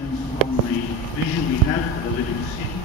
questions on the vision we have for the living city.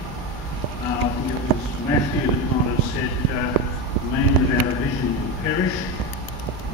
Uh, I think it was Matthew that kind of said, uh, "The man without a vision will perish."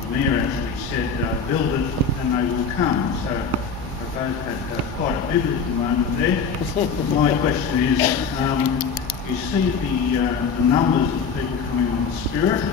The mayor actually said, uh, "Build it and they will come." So I both had uh, quite a biblical moment there. My question is, um, you see the, uh, the numbers of people coming on the Spirit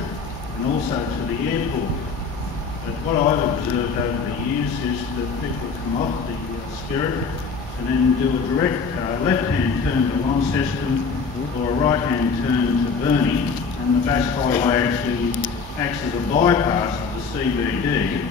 and also to the airport. But what I've observed over the years is that people come off the uh, Spirit and then do a direct uh, left-hand turn to Launceston or a right-hand turn to Burnie, and the Bass Highway actually acts as a bypass of the CBD.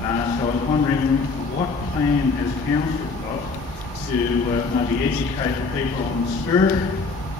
Uh, so I was wondering what plan has council got to uh, maybe educate the people on the Spirit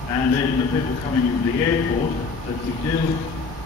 and even the people coming into the airport that we do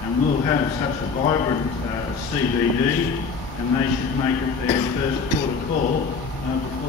and will have such a vibrant uh, CBD and they should make it their first port of call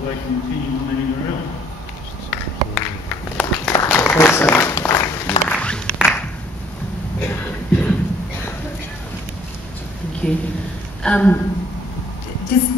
they continue on anywhere else. Thank you. Um, just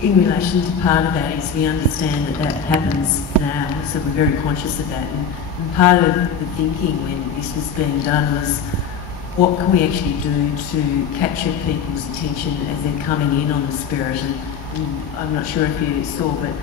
in relation to part of that is we understand that that happens now, so we're very conscious of that. And, and part of the thinking when this was being done was what can we actually do to capture people's attention as they're coming in on the spirit? And, and I'm not sure if you saw, but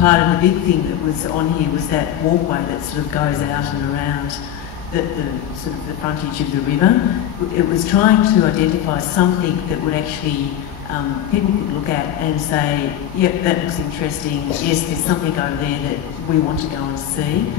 part of the big thing that was on here was that walkway that sort of goes out and around the, the sort of the frontage of the river. It was trying to identify something that would actually um, people could look at and say, yep, that looks interesting. Yes, there's something over there that we want to go and see.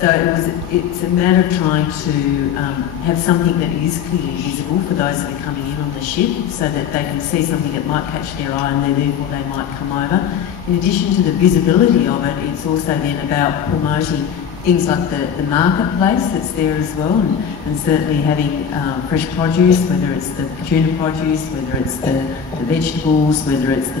So it was, it's a matter of trying to um, have something that is clearly visible for those that are coming in on the ship so that they can see something that might catch their eye and therefore they might come over. In addition to the visibility of it, it's also then about promoting things like the, the marketplace that's there as well and, and certainly having um, fresh produce, whether it's the tuna produce, whether it's the, the vegetables, whether it's the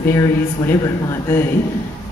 berries, whatever it might be,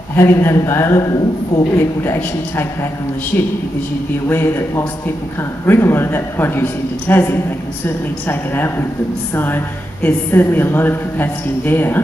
having that available for people to actually take back on the ship because you'd be aware that whilst people can't bring a lot of that produce into Tassie, they can certainly take it out with them. So there's certainly a lot of capacity there.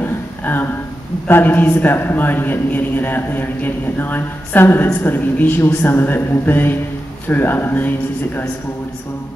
Um, but it is about promoting it and getting it out there and getting it known. Some of it's got to be visual, some of it will be through other means as it goes forward as well.